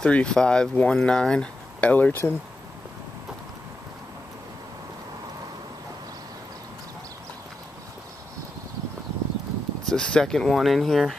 3519 Ellerton. It's the second one in here.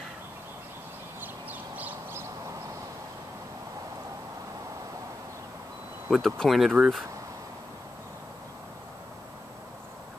With the pointed roof.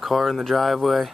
Car in the driveway.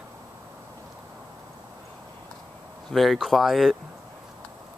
Very quiet,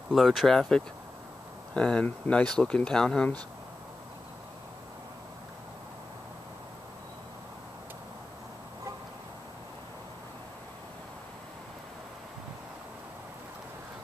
low traffic, and nice looking townhomes.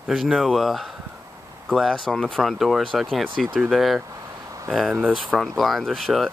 There's no uh, glass on the front door, so I can't see through there. And those front blinds are shut.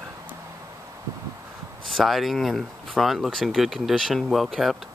Siding in front looks in good condition, well kept.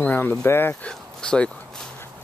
Around the back, looks like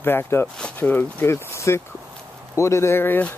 backed up to a good thick wooded area.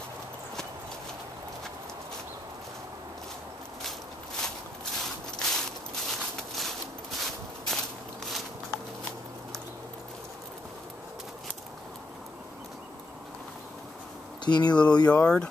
Teeny little yard.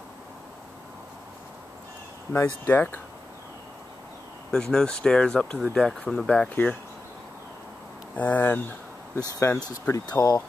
Nice deck. There's no stairs up to the deck from the back here. And this fence is pretty tall.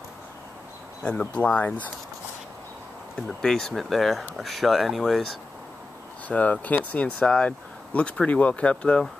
And the blinds in the basement there are shut anyways. So can't see inside. Looks pretty well kept though.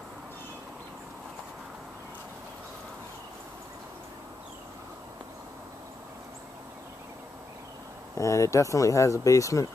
And it definitely has a basement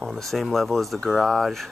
on the same level as the garage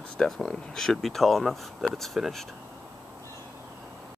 it's definitely should be tall enough that it's finished